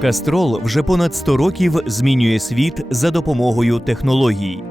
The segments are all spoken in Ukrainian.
Кастрол вже понад 100 років змінює світ за допомогою технологій.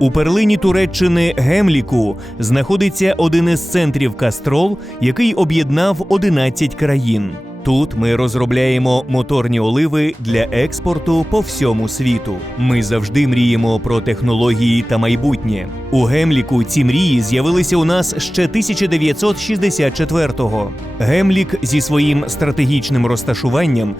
У перлині Туреччини Гемліку знаходиться один із центрів Кастрол, який об'єднав 11 країн. Тут ми розробляємо моторні оливи для експорту по всьому світу. Ми завжди мріємо про технології та майбутнє. У Гемліку ці мрії з'явилися у нас ще 1964-го. Гемлік зі своїм стратегічним розташуванням,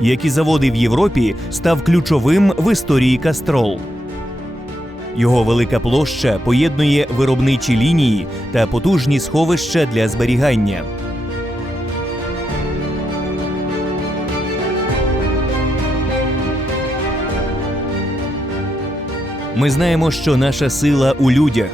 як і заводи в Європі, став ключовим в історії Кастрол. Його велика площа поєднує виробничі лінії та потужні сховища для зберігання. Ми знаємо, що наша сила у людях.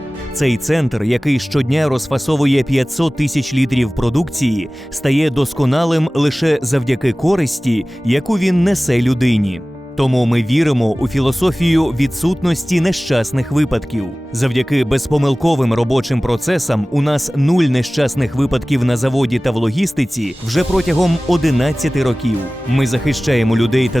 Цей центр, який щодня розфасовує 500 тисяч літрів продукції, стає досконалим лише завдяки користі, яку він несе людині. Тому ми віримо у філософію відсутності нещасних випадків. Завдяки безпомилковим робочим процесам у нас нуль нещасних випадків на заводі та в логістиці вже протягом 11 років. Ми захищаємо людей та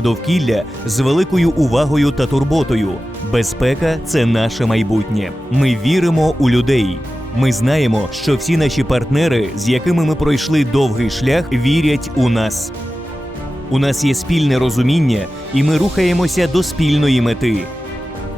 довкілля з великою увагою та турботою. Безпека це наше майбутнє. Ми віримо у людей. Ми знаємо, що всі наші партнери, з якими ми пройшли довгий шлях, вірять у нас. У нас є спільне розуміння, і ми рухаємося до спільної мети.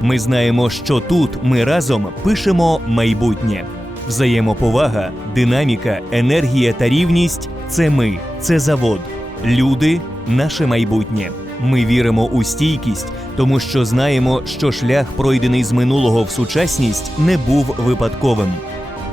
Ми знаємо, що тут ми разом пишемо майбутнє. Взаємоповага, динаміка, енергія та рівність це ми, це завод. Люди наше майбутнє. Ми віримо у стійкість, тому що знаємо, що шлях, пройдений з минулого в сучасність, не був випадковим.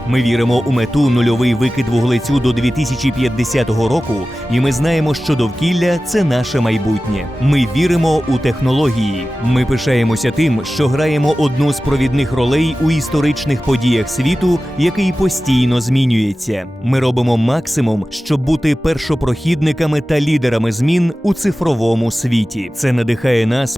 Ми віримо у мету нульовий викид вуглецю до 2050 року, і ми знаємо, що довкілля це наше майбутнє. Ми віримо у технології. Ми пишаємося тим, що граємо одну з провідних ролей у історичних подіях світу, який постійно змінюється. Ми робимо максимум, щоб бути першопрохідниками та лідерами змін у цифровому світі. Це надихає нас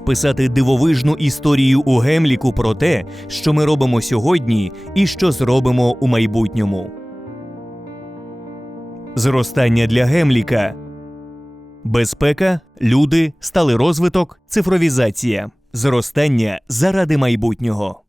писати дивовижну історію у Гемліку про те, що ми робимо сьогодні і що зробимо у майбутньому. Зростання для Гемліка. Безпека, люди, сталий розвиток, цифровізація. Зростання заради майбутнього.